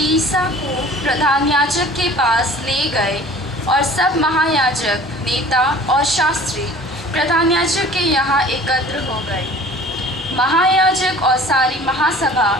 ईसा को प्रधान याजक के पास ले गए और सब महायाजक नेता और शास्त्री प्रधान याजक के यहाँ एकत्र हो गए। महायाजक और सारी महासभा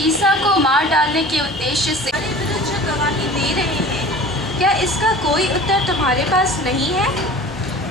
ईसा को मार डालने के उद्देश्य से जो गवाही दे रहे हैं क्या इसका कोई उत्तर तुम्हारे पास नहीं है?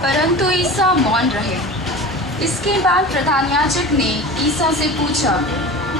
परंतु ईसा मौन रहे। इसके बाद प्रधान याजक ने ईसा से पूछा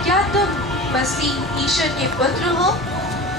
क्या तुम मसीह ईश्वर के पुत्र हो?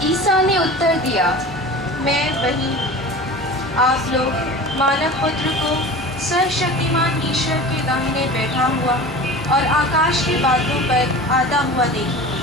ईसा ने उत्तर दिया, मैं वही आप लोग मानव पुत्र को सर्वशक्तिमान ईश्वर के दाहिने बैठा हुआ और आकाश की बातों पर आता हुआ देखेंगे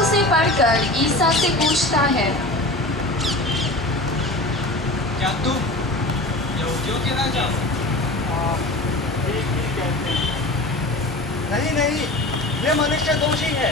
उसे पढ़कर ईसा से पूछता है। क्या तुम यहूदियों के राजा हो नहीं नहीं ये मनुष्य दोषी है।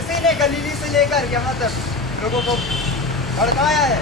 इसी ने गलीली से लेकर यहाँ तक लोगों को भड़काया है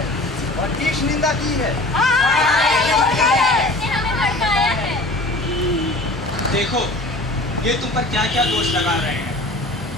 और तीक्ष निंदा की है। देखो ये तुम पर क्या क्या दोष लगा रहे हैं?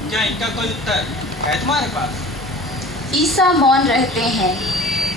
क्या इनका कोई उत्तर? है तुम्हारे पास? ईसा मौन रहते हैं।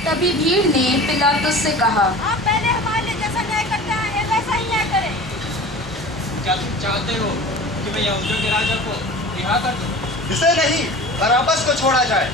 तभी भीड़ ने पिलातुस से कहा आप पहले हमारे लिए जैसा न्याय करते हैं वैसा ही न्याय करें। क्या तुम चाहते हो कि मैं यहूदियों के राजा को रिहा कर दूँ? इसे नहीं बराबस को छोड़ा जाए।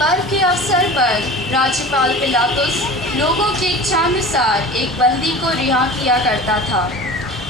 पर्व के अवसर पर राज्यपाल पिलातुस लोगों की इच्छानुसार एक बंदी को रिहा किया करता था।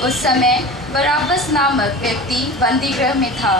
उस समय बराबस नामक व्यक्ति बंदी गृह में था।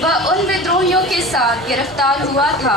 वह उन विद्रोहियों के साथ गिरफ़्तार हुआ था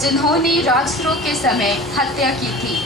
जिन्होंने राजद्रोह के समय हत्या की थी।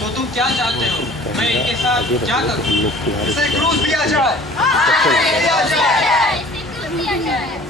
तो तुम क्या चाहते हो? मैं इनके साथ क्या करूँ? इसे दिया जाए। दिया जाए।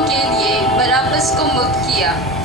के लिए बराबस को मुक्त किया।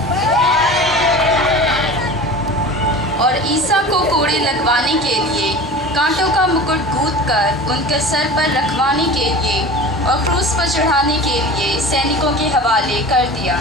ईसा को कोड़े लगवाने के लिए, कांटों का मुकुट गूद कर उनके सर पर रखवाने के लिए और क्रूस पर चढ़ाने के लिए सैनिकों के हवाले कर दिया।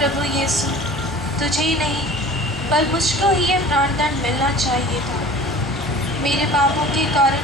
प्रभु यीशु तुझे ही नहीं पर मुझको ही ये प्राणदंड मिलना चाहिए था। मेरे पापों के कारण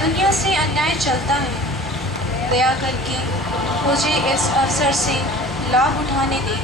दुनिया से अन्याय चलता है। दया करके मुझे इस अवसर से लाभ उठाने दे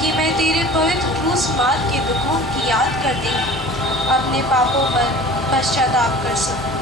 कि मैं तेरे पवित्र क्रूस मार्ग के दुखों की याद कर करते अपने पापों पर पश्चाताप कर सकूँ।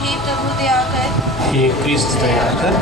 हे प्रभु दया कर। हे दया कर।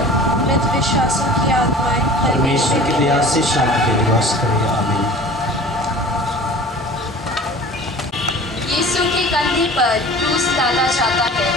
मृत विश्वासों परमेश्वर की दया से शांति निवास करे आमीन। यीशु के कंधे पर क्रूस डाला जाता है।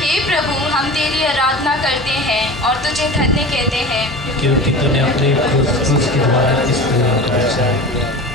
हे प्रभु हम तेरी आराधना करते हैं और तुझे धन्य कहते हैं। क्योंकि तूने अपने क्रूस के द्वारा इस दुनिया को बचाया।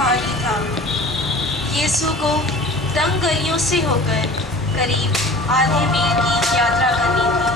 भारी था। यीशु को तंग गलियों से होकर करीब आधे मील की यात्रा करनी थी।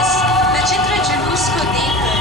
इस विचित्र जुलूस को देखकर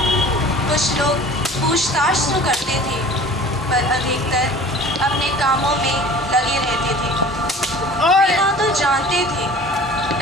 कुछ लोग पूछताछ तो करते थे पर अधिकतर अपने कामों में लगे रहते थे। वे ना तो जानते थे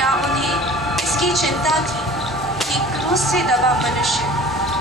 ना उन्हें इसकी चिंता थी। कि क्रूस से दबा मनुष्य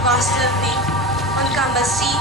वास्तव में उनका मसीह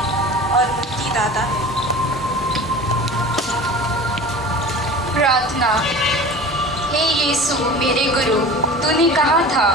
और मुक्तिदाता है। प्रार्थना, हे यीशु, मेरे गुरु, तूने कहा था,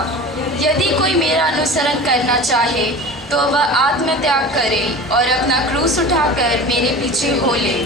यदि कोई मेरा अनुसरण करना चाहे तो वह आत्मत्याग करे और अपना क्रूस उठाकर मेरे पीछे हो ले।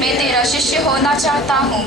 मैं तेरा शिष्य होना चाहता हूँ।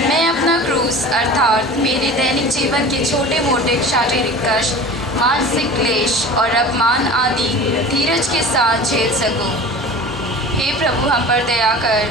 मैं अपना क्रूस, अर्थात मेरे दैनिक जीवन के छोटे मोटे शारीरिक कष्ट मानसिक क्लेश और अपमान आदि धीरज के साथ झेल सकूँ। हे प्रभु हम पर दया कर।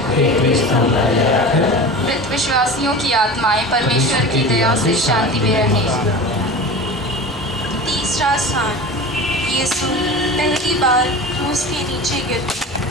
मृत विश्वासियों की आत्माएँ परमेश्वर की दया से शांति में रहे। तीसरा स्थान यीशु पहली बार क्रूस के नीचे गिरते हैं।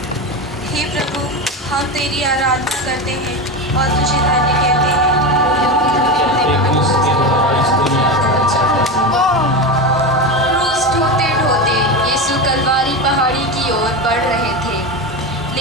हे प्रभु हम तेरी आराधना करते हैं और तुझे धन्य कहते हे।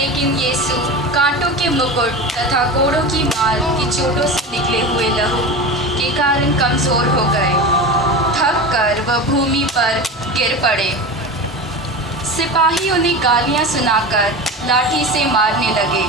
लेकिन यीशु कांटों के मुकुट तथा कोड़ों की मार की चोटों से निकले हुए लहू के कारण कमज़ोर हो गए। थक कर वह भूमि पर गिर पड़े। सिपाही उन्हें गालियाँ सुनाकर लाठी से मारने लगे।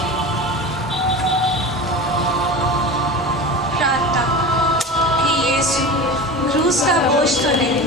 क्रूस का बोझ तो नहीं,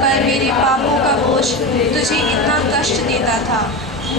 पर मेरे पापों का बोझ तुझे इतना कष्ट देता था।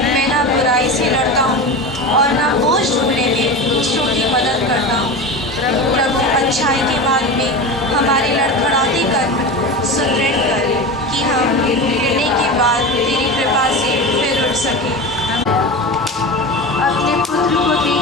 मैं ना बुराई से लड़ता हूँ और ना बोझ ढूँढने में दूसरों की मदद करता हूँ। प्रभु, अच्छाई के बाद में हमारी लड़खड़ाती कर सुदृढ़ कर कि हम गिरने के बाद तेरी कृपा से फिर उठ सकें। अपने पुत्र को देखकर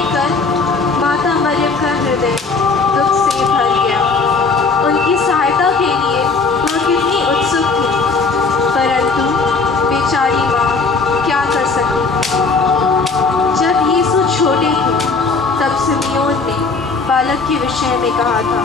कहा था।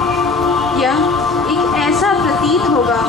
यह एक ऐसा प्रतीत होगा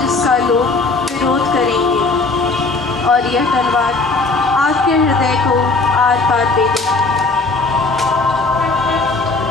जिसका लोग विरोध करेंगे। और यह तलवार आपके हृदय को आर पार दे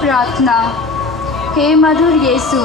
प्रार्थना, हे मधुर यीशु,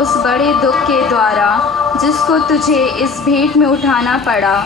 उस बड़े दुख के द्वारा जिसको तुझे इस भेंट में उठाना पड़ा,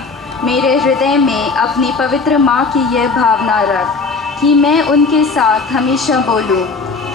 मेरे हृदय में अपनी पवित्र माँ की यह भावना रख कि मैं उनके साथ हमेशा बोलूँ।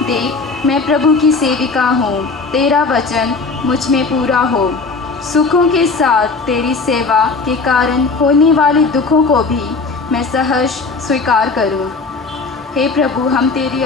देख मैं प्रभु की सेविका हूँ। तेरा वचन मुझमें पूरा हो। सुखों के साथ तेरी सेवा के कारण होने वाले दुखों को भी मैं सहर्ष स्वीकार करूँ। हे प्रभु हम तेरी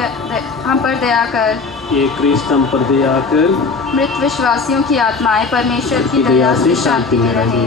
हम पर दया कर। ये क्रिस्त हम पर दया कर। मृत विश्वासियों की आत्माएँ परमेश्वर की दया से शांति में रहे।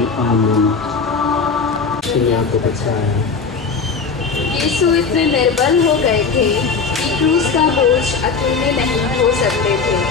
यीशु इतने निर्बल हो गए थे। कि क्रूस का बोझ अकेले नहीं हो सकते थे।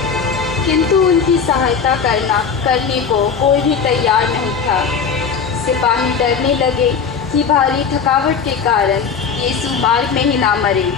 किंतु उनकी सहायता करना, करने को कोई भी तैयार नहीं था। सिपाही डरने लगे कि भारी थकावट के कारण यीशु मार्ग में ही ना मरे।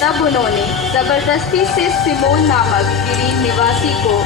तब उन्होंने ज़बरदस्ती से सिमोन नामक गिरीन निवासी को,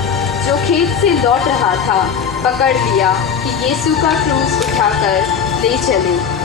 जो खेत से लौट रहा था, पकड़ लिया कि यीशु का क्रूस उठाकर ले चले।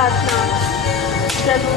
प्रार्थना। प्रभु,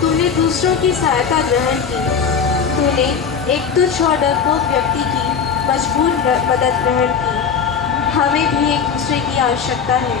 तूने दूसरों की सहायता ग्रहण की। तूने एक तुच्छ और डरपोक व्यक्ति की मजबूर मदद ग्रहण की। हमें भी एक दूसरे की आवश्यकता है,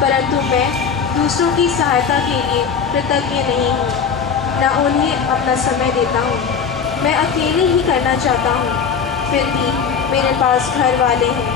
परंतु मैं दूसरों की सहायता के लिए कृतज्ञ नहीं हूँ, न उन्हें अपना समय देता हूँ। मैं अकेले ही करना चाहता हूँ। फिर भी मेरे पास घर वाले हैं,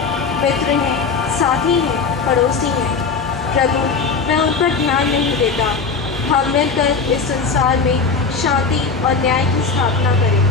मित्र हैं, साथी हैं, पड़ोसी हैं। प्रभु मैं उन पर ध्यान नहीं देता। हम मिलकर इस संसार में शांति और न्याय की स्थापना करें।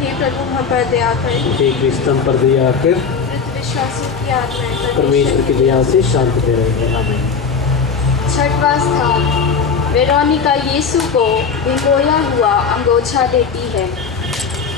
हे प्रभु हम पर दया करें। हे क्रिस्त पर दया कर। विश्वासों की आत्माएँ परमेश्वर की दया से शांति में रहे आमीन। छठवास था वेरोनिका यीशु को भिगोया हुआ अंगोछा देती है।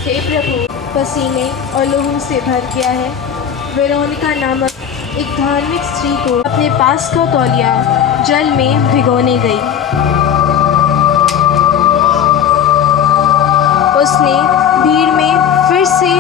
हे प्रभु पसीने और लोहू से भर गया है। वेरोनिका नामक एक धार्मिक स्त्री को अपने पास का तौलिया जल में भिगोने गई। उसने भीड़ में फिर से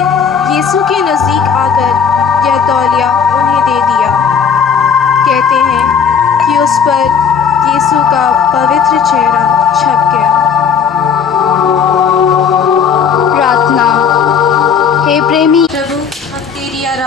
यीशु के नज़दीक आकर यह तौलिया उन्हें दे दिया। कहते हैं कि उस पर यीशु का पवित्र चेहरा छप गया।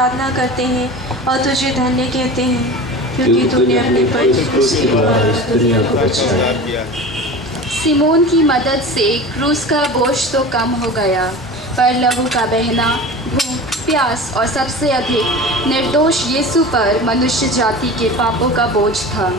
आराधना करते हैं और तुझे धन्य कहते हैं क्योंकि तूने अपने परिचित से दुनिया को बचाया। सिमोन की मदद से क्रूस का बोझ तो कम हो गया पर लहू का बहना भूख प्यास और सबसे अधिक निर्दोष यीशु पर मनुष्य जाति के पापों का बोझ था।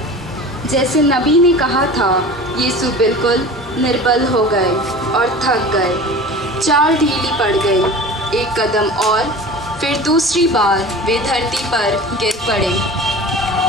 जैसे नबी ने कहा था यीशु बिल्कुल निर्बल हो गए और थक गए चाल ढीली पड़ गई एक कदम और फिर दूसरी बार वे धरती पर गिर पड़े।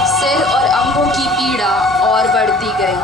सिर और अंगों की पीड़ा और बढ़ती गई।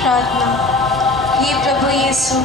प्रार्थना, हे प्रभु यीशु,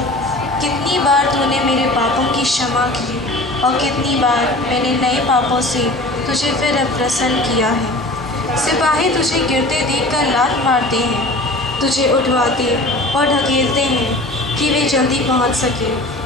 कितनी बार तूने मेरे पापों की क्षमा की और कितनी बार मैंने नए पापों से तुझे फिर अप्रसन्न किया है। सिपाही तुझे गिरते देखकर लात मारते हैं, तुझे उठवाते और ढकेलते हैं कि वे जल्दी पहुँच सके।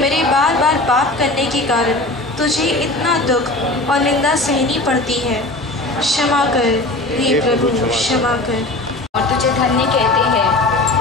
मेरे बार बार पाप करने के कारण तुझे इतना दुख और निंदा सहनी पड़ती है। क्षमा कर हे प्रभु क्षमा कर। और तुझे धन्य कहते हैं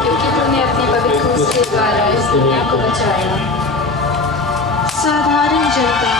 क्योंकि तूने अपने पवित्र के द्वारा इस दुनिया को बचाया। साधारण जनता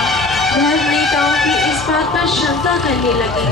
धर्म नेताओं की इस बात पर शंका करने लगी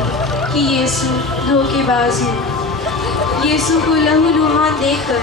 कि यीशु धोखेबाज है। यीशु को लहू लुहान देखकर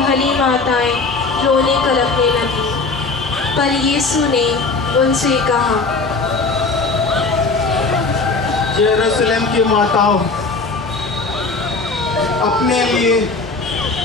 भली माताएँ रोने कलपने लगी। पर यीशु ने उनसे कहा यरूशलेम की माताओं अपने लिए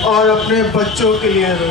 और अपने बच्चों के लिए रो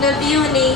नबियों ने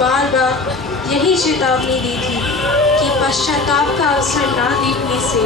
बार बार यही चेतावनी दी थी कि पश्चाताप का अवसर ना देखने से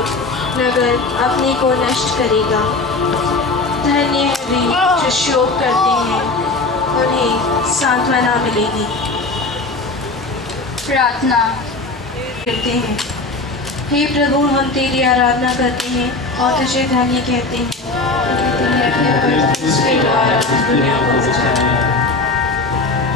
नगर अपने को नष्ट करेगा। धन्य वे जो शोक करते हैं। उन्हें सांत्वना मिलेगी। प्रार्थना करते हैं। हे प्रभु, हम तेरी आराधना करते हैं और तुझे धन्य कहते हैं।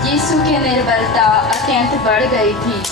यीशु की निर्बलता अत्यंत बढ़ गई थी।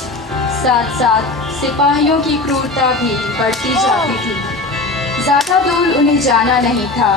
साथ साथ सिपाहियों की क्रूरता भी बढ़ती जाती थी। ज़्यादा दूर उन्हें जाना नहीं था।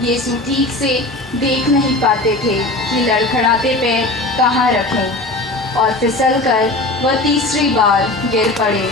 यीशु ठीक से देख नहीं पाते थे कि लड़खड़ाते पैर कहाँ रखें। और फिसल कर वह तीसरी बार गिर पड़े।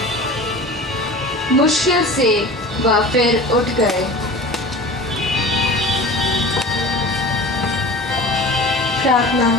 मुश्किल से वह फिर उठ गए। प्रार्थना,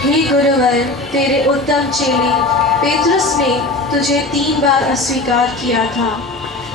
हे गुरुवर, तेरे उत्तम चेले, पेतरुस ने तुझे तीन बार अस्वीकार किया था।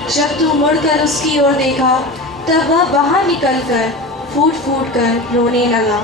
जब तू मुड़कर उसकी ओर देखा, तब वह बाहर निकलकर फूट फूट कर रोने लगा,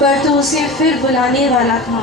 पर तो उसे फिर बुलाने वाला था।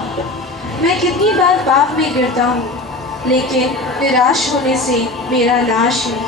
मैं कितनी बार पाप में गिरता हूँ, लेकिन निराश होने से मेरा नाश है।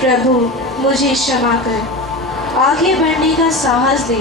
प्रभु, मुझे क्षमा कर। आगे बढ़ने का साहस दे।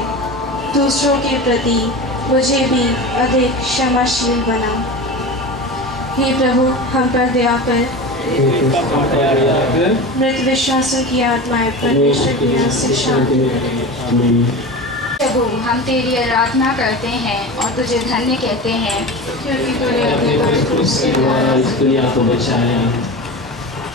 दूसरों के प्रति मुझे भी अधिक क्षमाशील बना। हे प्रभु, हम पर दया कर। मृत प्रभु हम तेरी आराधना करते हैं और तुझे धन्य कहते हैं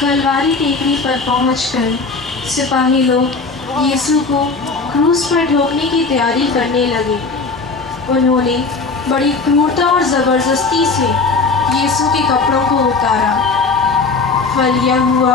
कलवारी टेकरी पर पहुंचकर सिपाही लोग यीशु को क्रूस पर ढोकने की तैयारी करने लगे उन्होंने बड़ी क्रूरता और ज़बरदस्ती से यीशु के कपड़ों को उतारा। फल यह हुआ,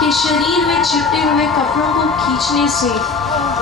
कि शरीर में छिपे हुए कपड़ों को खींचने से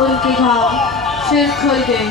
उनके घाव फिर खुल गए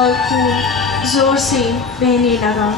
और खून ज़ोर से बहने लगा।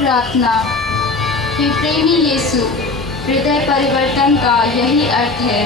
प्रार्थना कि प्रेमी यीशु, हृदय परिवर्तन का यही अर्थ है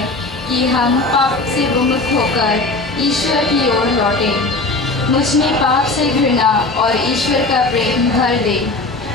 कि हम पाप से विमुख होकर ईश्वर की ओर लौटें। मुझमें पाप से घृणा और ईश्वर का प्रेम भर दे।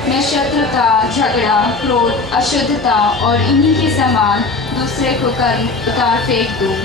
मैं शत्रुता, झगड़ा, क्रोध, अशुद्धता और इन्हीं के समान दूसरे को कर्म, उतार फेंक दूँ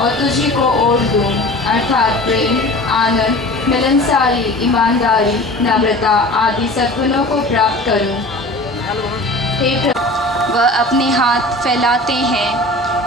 और तुझे को ओढ़ दूँ। अर्थात प्रेम, आनंद, मिलनसारी, ईमानदारी, नम्रता आदि सद्गुणों को प्राप्त करूँ। वह अपने हाथ फैलाते हैं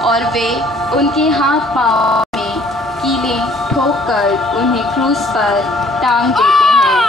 और वे उनके हाथ पाँव में कीले ठोक कर उन्हें क्रूस पर टांग देते हैं।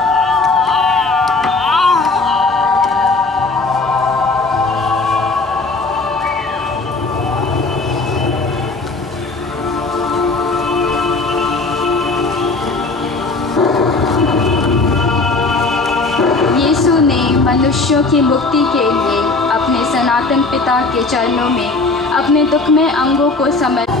मनुष्यों की मुक्ति के लिए अपने सनातन पिता के चरणों में अपने दुख में अंगों को समर्पित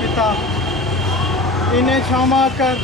पिता इन्हें क्षमा कर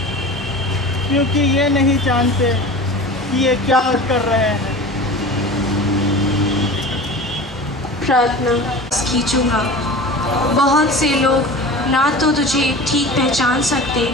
क्योंकि ये नहीं जानते कि ये क्या कर रहे हैं। प्रार्थना खींचूँगा बहुत से लोग ना तो तुझे ठीक पहचान सकते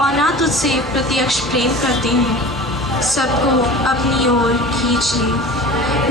और ना तुझसे प्रत्यक्ष प्रेम करते हैं। सबको अपनी ओर खींच ले।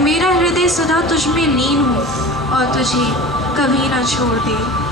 मेरा हृदय सदा तुझ में लीन हो और तुझे कभी ना छोड़ दे।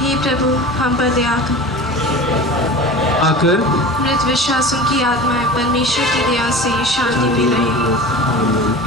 हे प्रभु हम पर दया कर। आकर मृत विश्वासों की आत्माएँ परमेश्वर की दया से शांति में रहे।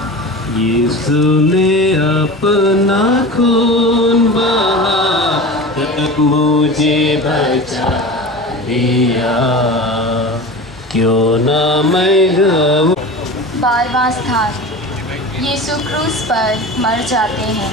यीशु ने अपना खून बहा। मुझे बचा। लिया क्यों ना मैं गऊं बारवां स्थान यीशु क्रूस पर मर जाते हैं।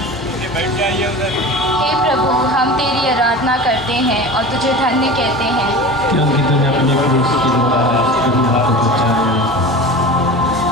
हे प्रभु हम तेरी आराधना करते हैं और तुझे धन्य कहते हैं। क्योंकि तूने अपने क्रूस के द्वारा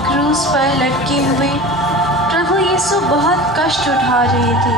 क्रूस पर लटके हुए प्रभु यीशु बहुत कष्ट उठा रहे थे।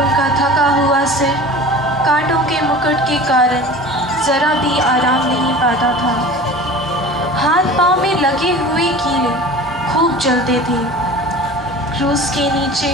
उनका थका हुआ सिर कांटों के मुकुट के कारण जरा भी आराम नहीं पाता था। हाथ पाँव में लगे हुए कीड़े खूब जलते थे। क्रूस के नीचे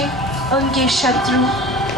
उनके शत्रु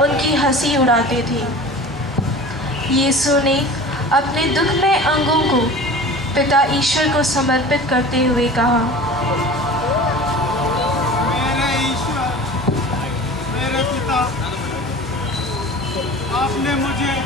उनकी हँसी उड़ाते थे। यीशु ने अपने दुख में अंगों को पिता ईश्वर को समर्पित करते हुए कहा, मेरे पिता, आपने मुझे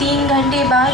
तीन घंटे बाद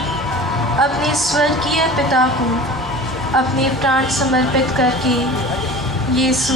अपने स्वर्गीय पिता को अपने प्राण समर्पित करके यीशु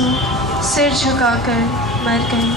सिर झुकाकर मर गए।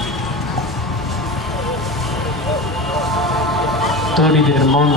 थोड़ी देर मौन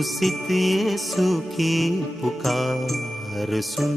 क्रूसित यीशु की पुकार सुन।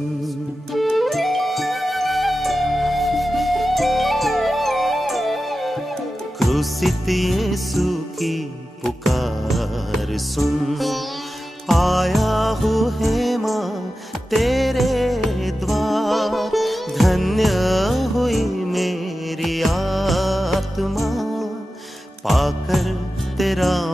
क्रूसित यीशु की पुकार सुन। आया हूँ है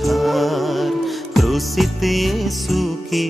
आधार क्रूसित यीशु की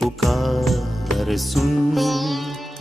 पुकार सुन।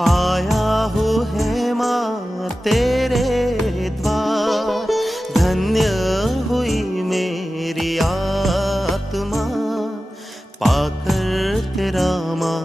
आया हूँ है माँ तेरे द्वार, धन्य हुई मेरी आत्मा। पाकर तेरा माँ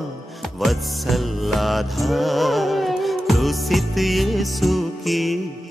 वत्सल आधार क्रूसित यीशु की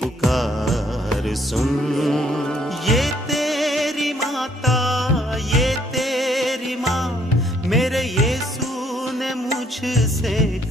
पुकार सुन।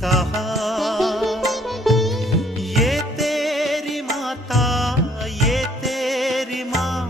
कहा, ये तेरी माता, ये तेरी माँ,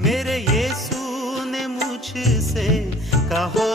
मेरे यीशु ने मुझसे कहा,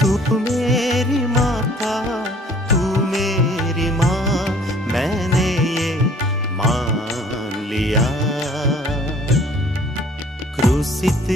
तू मेरी माता, तू मेरी माँ, मैंने ये मान लिया। क्रूसित